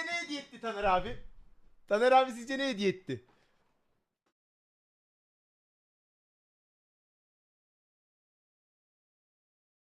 sizce ne hediye etti Taner abi? Taner abi sizce ne hediye etti?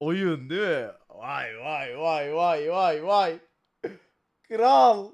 Oyun değil mi? Vay vay vay vay vay vay. Kral.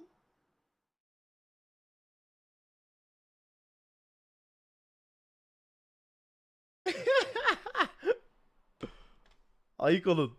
Ayık olun.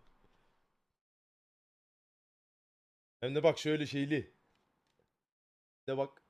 Hem de bak şöyle şeyli. De bak.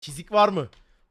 Çizik var mı?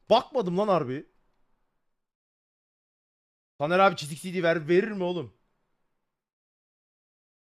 Bakmadım lan harbi. Taner abi çizik CD ver, verir mi oğlum?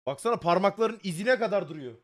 Baksana parmakların izine kadar duruyor.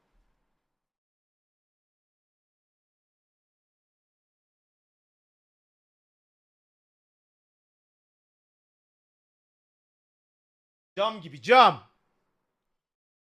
Cam gibi cam.